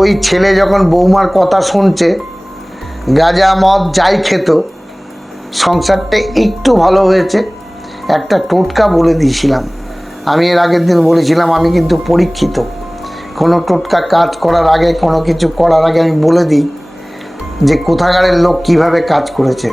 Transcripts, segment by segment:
ওই ছেলে যখন বৌমার কথা শুনছে, গাঁজা, মদ যাই খেত, সংসারটা একটু ভালো হয়েছে, একটা টোটকা বলে দিয়েছিলাম। আমি এর আগের দিন বলেছিলাম, আমি কিন্তু পরীক্ষিত। কোনো টোটকা কাজ করার আগে, কোনো কিছু করার আগে আমি বলে দিই যে কোথাকারের লোক কীভাবে কাজ করেছে।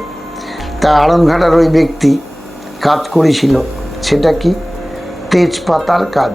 তা আড়নঘাটার ওই ব্যক্তি কাজ করেছিল, সেটা কি? তেজপাতার কাজ।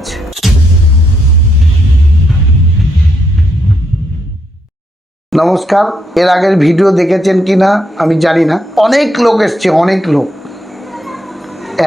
নমস্কার, এর আগের ভিডিও দেখেছেন কি না আমি জানি না। অনেক লোক এসছে, অনেক লোক।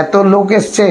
এত লোক এসছে,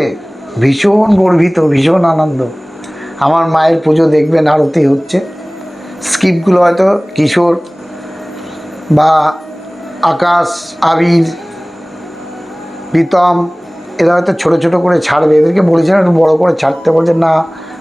ভীষণ গর্বিত, ভীষণ আনন্দ। আমার মায়ের পুজো দেখবেন, আরতি হচ্ছে। স্কিপগুলো হয়তো কিশোর বা আকাশ, আবির, প্রীতম, এরা হয়তো ছোটো ছোটো করে ছাড়বে। এদেরকে বলেছিলাম, একটু বড়ো করে ছাড়তে। বলছে, না,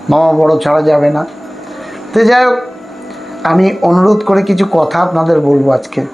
মামা বড় ছাড়া যাবে না। তো যাই হোক আমি অনুরোধ করে কিছু কথা আপনাদের বলব আজকে।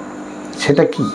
সেটা কি?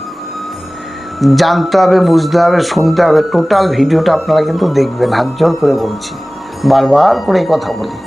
জানতে হবে, বুঝতে হবে, শুনতে হবে টোটাল ভিডিওটা আপনারা কিন্তু দেখবেন। হাত জোর করে বলছি। বারবার করে কথা বলি।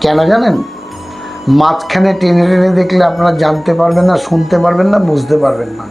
কেন জানেন? মাঝখানে টেনে টেনে দেখলে আপনারা জানতে পারবেন না, শুনতে পারবেন না, বুঝতে পারবেন না।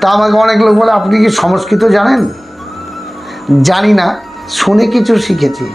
তা আমাকে অনেক লোক বলে, আপনি কি সংস্কৃত জানেন? জানি না, শুনে কিছু শিখেছি।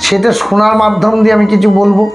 সেটা শোনার মাধ্যম দিয়ে আমি কিছু বলব।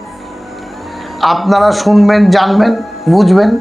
আপনারা শুনবেন, জানবেন, বুঝবেন।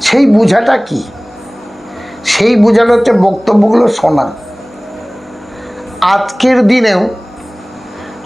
সেই বোঝাটা কি? সেই বোঝাটা হচ্ছে বক্তব্যগুলো শোনা। আজকের দিনেও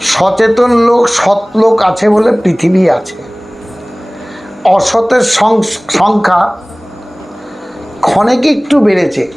সচেতন লোক সৎ লোক আছে বলে পৃথিবী আছে। অসতের সংখ্যা ক্ষণেকে একটু বেড়েছে।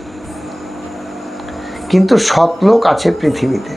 কিন্তু সৎ লোক আছে পৃথিবীতে।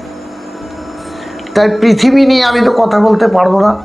তাই পৃথিবী নিয়ে আমি তো কথা বলতে পারব না।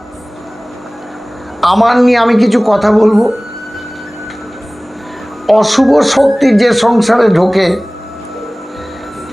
আমার নিয়ে আমি কিছু কথা বলব। অশুভ শক্তি যে সংসারে ঢোকে,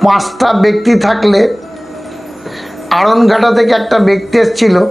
পাঁচটা ব্যক্তি থাকলে, আড়নঘাটা থেকে একটা ব্যক্তি এসেছিল,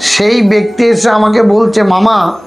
সেই ব্যক্তি এসে আমাকে বলছে, মামা,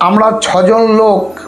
আমরা ছজন লোক,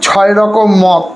ছয় রকম মত,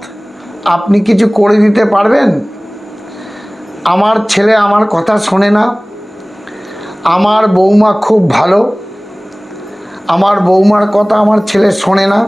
আপনি কিছু করে দিতে পারবেন? আমার ছেলে আমার কথা শোনে না। আমার বৌমা খুব ভালো। আমার বৌমার কথা আমার ছেলে শোনে না।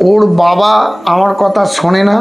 ওর বাবা আমার কথা শোনে না।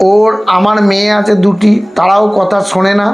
ওর আমার মেয়ে আছে দুটি, তারাও কথা শোনে না।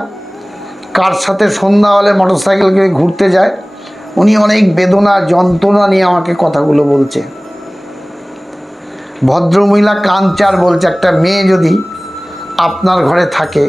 কার সাথে সন্ধ্যা হলে মোটর সাইকেল করে ঘুরতে যায়? উনি অনেক বেদনা, যন্ত্রণা নিয়ে আমাকে কথাগুলো বলছে। ভদ্রমহিলা কাঞ্চার বলছে, একটা মেয়ে যদি আপনার ঘরে থাকে,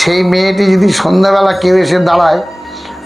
সেই মেয়েটি যদি সন্ধ্যাবেলা কেউ এসে দাঁড়ায়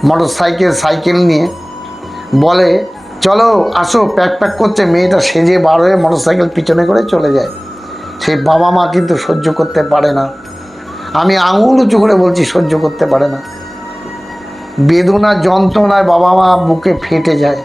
মোটর সাইকেল সাইকেল নিয়ে, বলে, চলো, আসো প্যাক প্যাক করছে। মেয়েটা সেজে বার হয়ে মোটর সাইকেল পিছনে করে চলে যায়। সেই বাবা মা কিন্তু সহ্য করতে পারে না। আমি আঙুল উঁচু করে বলছি, সহ্য করতে পারে না। বেদনা, যন্ত্রণায় বাবা মা বুকে ফেটে যায়।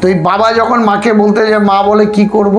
তো এই বাবা যখন মাকে বলতে যায়, মা বলে, কি করব?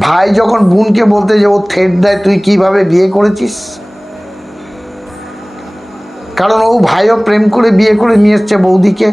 ভাই যখন বোনকে বলতে যে ও থেট দেয়, তুই কীভাবে বিয়ে করেছিস? কারণ ও ভাইও প্রেম করে বিয়ে করে নিয়ে এসছে বৌদিকে।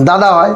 দাদা হয়।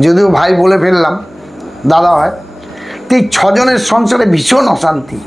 যদিও ভাই বলে ফেললাম, দাদা হয়। তো এই ছজনের সংসারে ভীষণ অশান্তি।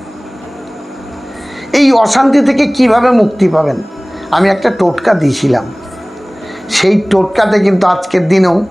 এই অশান্তি থেকে কীভাবে মুক্তি পাবেন? আমি একটা টোটকা দিয়েছিলাম। সেই টোটকাতে কিন্তু আজকের দিনেও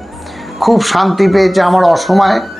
খুব শান্তি পেয়েছে আমার অসময়ে।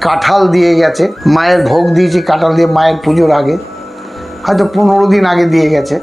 কাঁঠাল দিয়ে গেছে। মায়ের ভোগ দিয়েছি, কাঁঠাল দিয়ে মায়ের পুজোর আগে। হয়তো পনেরো দিন আগে দিয়ে গেছে।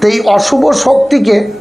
তো এই অশুভ শক্তিকে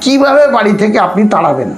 কীভাবে বাড়ি থেকে আপনি তাড়াবেন?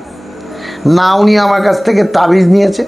না, উনি আমার কাছ থেকে তাবিজ নিয়েছে।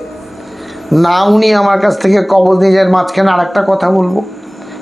না, উনি আমার কাছ থেকে কবজ নিয়ে যায় মাঝখানে আর একটা কথা বলব।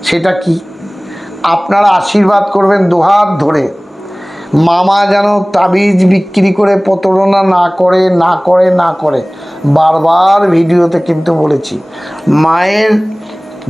সেটা কি? আপনারা আশীর্বাদ করবেন দুহাত ধরে। মামা যেন তাবিজ বিক্রি করে প্রতারণা না করে না করে না করে। বারবার ভিডিওতে কিন্তু বলেছি। মায়ের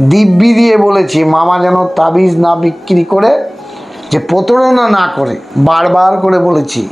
দিব্যি দিয়ে বলেছি, মামা যেন তাবিজ না বিক্রি করে, যে প্রতারণা না করে। বারবার করে বলেছি,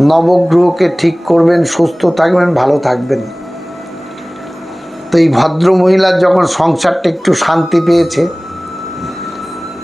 নবগ্রহকে ঠিক করবেন, সুস্থ থাকবেন, ভালো থাকবেন। তো এই ভদ্র মহিলার যখন সংসারটা একটু শান্তি পেয়েছে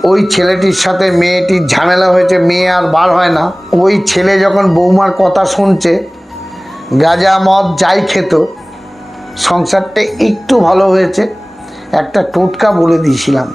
ওই ছেলেটির সাথে মেয়েটির ঝামেলা হয়েছে, মেয়ে আর বার হয় না। ওই ছেলে যখন বৌমার কথা শুনছে, গাঁজা, মদ যাই খেত, সংসারটা একটু ভালো হয়েছে। একটা টোটকা বলে দিয়েছিলাম।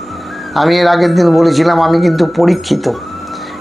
আমি এর আগের দিন বলেছিলাম, আমি কিন্তু পরীক্ষিত।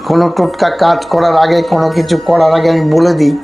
কোনো টোটকা কাজ করার আগে, কোনো কিছু করার আগে আমি বলে দিই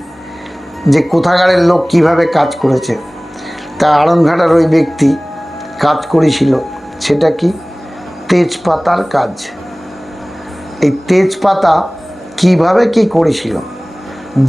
যে কোথাকারের লোক কীভাবে কাজ করেছে। তা আড়ংঘাটার ওই ব্যক্তি কাজ করেছিল, সেটা কি? তেজপাতার কাজ। এই তেজপাতা কীভাবে কি করেছিল?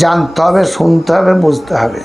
জানতে হবে, শুনতে হবে, বুঝতে হবে।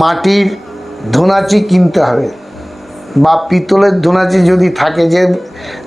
মাটির ধুনাচি কিনতে হবে বা পিতলের ধুনাচি যদি থাকে, যে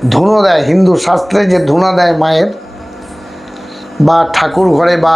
ধুনো দেয়, হিন্দু শাস্ত্রে যে ধুনা দেয় মায়ের বা ঠাকুর ঘরে বা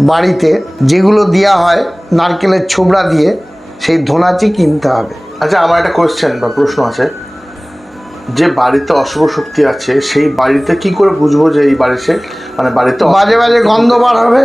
বাড়িতে, যেগুলো দেওয়া হয় নারকেলের ছোবড়া দিয়ে, সেই ধুনাচি কিনতে হবে। আচ্ছা আমার একটা কোয়েশ্চেন বা প্রশ্ন আছে। যে বাড়িতে অশুভ শক্তি আছে সেই বাড়িতে কি করে বুঝব যে এই বাড়িতে মানে বাড়িতে বাজে বাজে গন্ধ বার হবে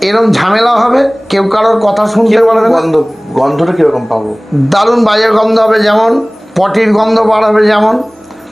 এরম ঝামেলা হবে কেউ কারোর কথা শুনতে পারবে গন্ধ গন্ধটা কীরকম পাবো? দারুণ বাজে গন্ধ হবে যেমন পটির গন্ধ বার হবে যেমন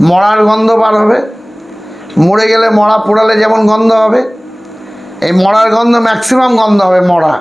মরার গন্ধ বার হবে মরে গেলে মরা পোড়ালে যেমন গন্ধ হবে এই মরার গন্ধ ম্যাক্সিমাম গন্ধ হবে মরা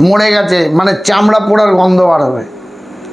মরে গেছে মানে চামড়া পোড়ার গন্ধ বার হবে।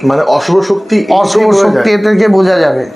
মানে অশুভ শক্তি অশুভ শক্তি এ থেকে বোঝা যাবে।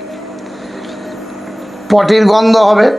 পটির গন্ধ হবে।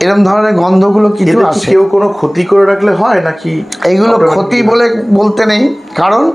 এরকম ধরনের গন্ধগুলো কিছু আছে কেউ কোনো ক্ষতি করে রাখলে হয় নাকি এইগুলো ক্ষতি বলে বলতে নেই। কারণ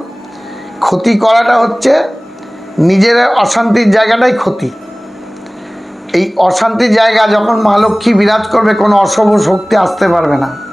ক্ষতি করাটা হচ্ছে নিজের অশান্তির জায়গাটাই ক্ষতি। এই অশান্তির জায়গা যখন মা লক্ষ্মী বিরাজ করবে কোনো অশুভ শক্তি আসতে পারবে না।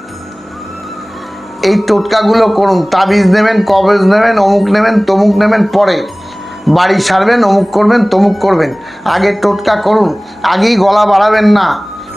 এই টোটকাগুলো করুন। তাবিজ নেবেন, কবজ নেবেন, অমুক নেবেন, তমুক নেবেন, পরে। বাড়ি সারবেন, অমুক করবেন, তমুক করবেন। আগে টোটকা করুন, আগেই গলা বাড়াবেন না।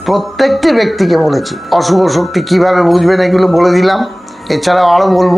প্রত্যেকটি ব্যক্তিকে বলেছি। অশুভ শক্তি কীভাবে বুঝবেন এগুলো বলে দিলাম। এছাড়াও আরও বলব,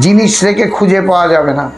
জিনিস রেখে খুঁজে পাওয়া যাবে না।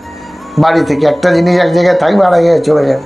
বাড়ি থেকে একটা জিনিস এক জায়গায় থাকবে আর এক জায়গায় চলে যাবে।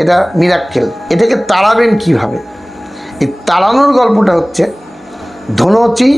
এটা মিরাক্কেল এটাকে তাড়াবেন কীভাবে? এই তাড়ানোর গল্পটা হচ্ছে, ধনচি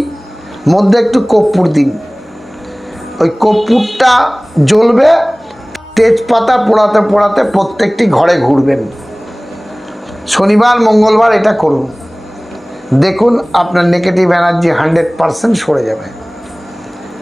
মধ্যে একটু কর্পূর দিন। ওই কর্পূরটা জ্বলবে, তেজপাতা পোড়াতে পোড়াতে প্রত্যেকটি ঘরে ঘুরবেন। শনিবার, মঙ্গলবার এটা করুন। দেখুন আপনার নেগেটিভ এনার্জি হান্ড্রেড পারসেন্ট সরে যাবে।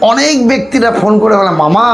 অনেক ব্যক্তিরা ফোন করে বলে, মামা,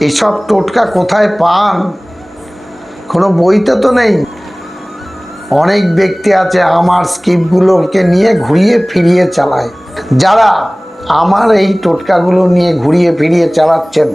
এসব টোটকা কোথায় পান? কোনো বইতে তো নেই। অনেক ব্যক্তি আছে আমার স্কিপগুলোকে নিয়ে ঘুরিয়ে ফিরিয়ে চালায়। যারা আমার এই টোটকাগুলো নিয়ে ঘুরিয়ে ফিরিয়ে চালাচ্ছেন,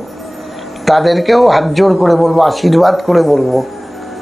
তাদেরকেও হাত জোর করে বলব, আশীর্বাদ করে বলব,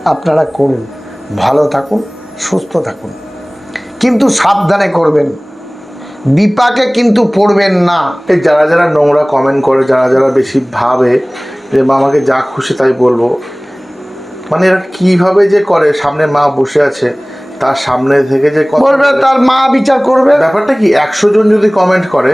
আপনারা করুন। ভালো থাকুন, সুস্থ থাকুন। কিন্তু সাবধানে করবেন। বিপাকে কিন্তু পড়বেন না। যারা যারা নোংরা কমেন্ট করে, যারা যারা বেশি ভাবে যে মামাকে যা খুশি তাই বলব মানে এরা কীভাবে যে করে, সামনে মা বসে আছে তার সামনে থেকে যে বলবে তার মা বিচার করবে। ব্যাপারটা কি একশো জন যদি কমেন্ট করে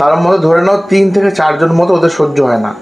তার মধ্যে ধরে নাও তিন থেকে চারজন মতো ওদের সহ্য হয় না।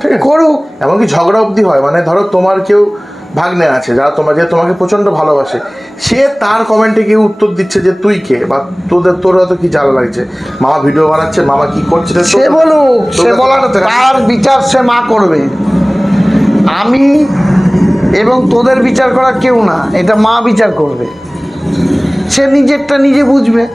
ঠিক আছে? করুক। এমনকি ঝগড়া অবধি হয় মানে ধরো তোমার কেউ ভাগ্নে আছে যারা তোমার যে তোমাকে প্রচণ্ড ভালোবাসে সে তার কমেন্টে গিয়ে উত্তর দিচ্ছে যে তুই কে বা তোদের তোর হয়তো কি জ্বালা লাগছে। মামা ভিডিও বানাচ্ছে মামা কি করছে সে বলুক সে বলার তার বিচার সে মা করবে। আমি এবং তোদের বিচার করা কেউ না এটা মা বিচার করবে। সে নিজেরটা নিজে বুঝবে।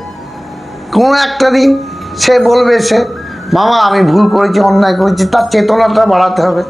কোনো একটা দিন সে বলবে সে মামা আমি ভুল করেছি অন্যায় করেছি তার চেতনাটা বাড়াতে হবে।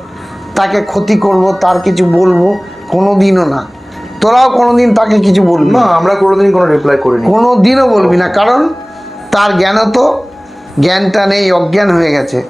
তাকে ক্ষতি করব তার কিছু বলব কোনো দিনও না। তোরাও কোনো দিন তাকে কিছু বলবি না। আমরা কোনোদিন কোনো রিপ্লাই করিনি। কোনো দিনও বলবি না কারণ তার জ্ঞান তো জ্ঞানটা নেই অজ্ঞান হয়ে গেছে।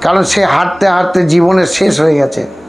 কারণ সে হাঁটতে হাঁটতে জীবনের শেষ হয়ে গেছে।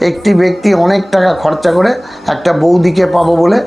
একটি ব্যক্তি অনেক টাকা খরচা করে একটা বৌদিকে পাবো বলে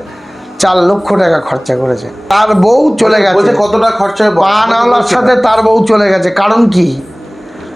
চার লক্ষ টাকা খরচা করেছে। তার বউ চলে গেছে। কতটা খরচা হবে? পানাওয়ালার সাথে তার বউ চলে গেছে। কারণ কি?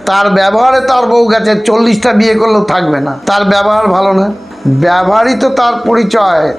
তার ব্যবহারে তার বউ গেছে। চল্লিশটা বিয়ে করলেও থাকবে না। তার ব্যবহার ভালো না। ব্যবহারই তো তার পরিচয়।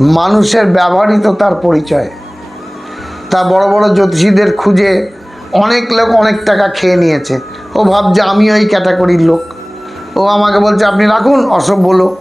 মানুষের ব্যবহারই তো তার পরিচয়। তা বড় বড় জ্যোতিষীদের খুঁজে অনেক লোক অনেক টাকা খেয়ে নিয়েছে। ও ভাবছে আমি ওই ক্যাটাগরির লোক। ও আমাকে বলছে আপনি রাখুন অসভ্য লোক।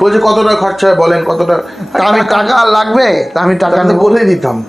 বলছে কতটা খরচা হয় বলেন কতটা? তা আমি টাকা লাগবে? তা আমি টাকা বলে দিতাম।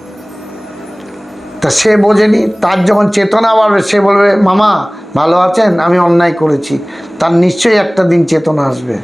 তা সে বোঝেনি। তার যখন চেতনা বাড়বে সে বলবে মামা ভালো আছেন? আমি অন্যায় করেছি। তার নিশ্চয়ই একটা দিন চেতনা আসবে।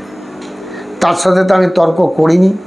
তার সাথে তো আমি তর্ক করিনি।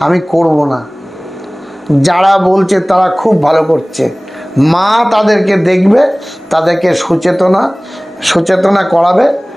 আমি করব না। যারা বলছে তারা খুব ভালো করছে। মা তাদেরকে দেখবে তাদেরকে সচেতনা সচেতনা করাবে।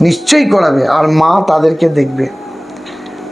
নিশ্চয়ই করাবে আর মা তাদেরকে দেখবে।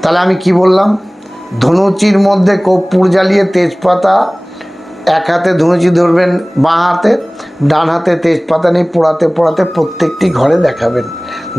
তাহলে আমি কি বললাম? ধনুচির মধ্যে কর্পূর জ্বালিয়ে তেজপাতা, এক হাতে ধনুচি ধরবেন বাঁ হাতে, ডান হাতে তেজপাতা নিয়ে পোড়াতে পোড়াতে প্রত্যেকটি ঘরে দেখাবেন।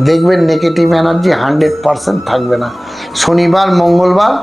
দেখবেন নেগেটিভ এনার্জি হান্ড্রেড পারসেন্ট থাকবে না। শনিবার, মঙ্গলবার,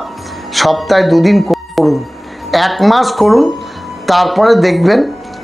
সপ্তাহে দুদিন করুন। এক মাস করুন, তারপরে দেখবেন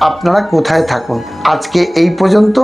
আপনারা কোথায় থাকুন? আজকে এই পর্যন্ত।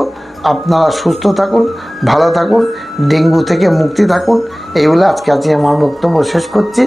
আপনারা সুস্থ থাকুন, ভালো থাকুন, ডেঙ্গু থেকে মুক্তি থাকুন। এই বলে আজকে আজকে আমার বক্তব্য শেষ করছি।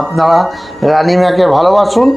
আপনারা রানিমাকে ভালোবাসুন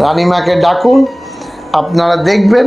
রানিমাকে ডাকুন, আপনারা দেখবেন,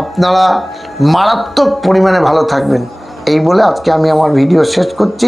আপনারা মারাত্মক পরিমাণে ভালো থাকবেন। এই বলে আজকে আমি আমার ভিডিও শেষ করছি।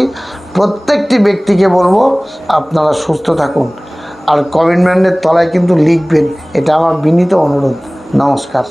প্রত্যেকটি ব্যক্তিকে বলব, আপনারা সুস্থ থাকুন। আর কমেন্টমেন্টের তলায় কিন্তু লিখবেন, এটা আমার বিনীত অনুরোধ। নমস্কার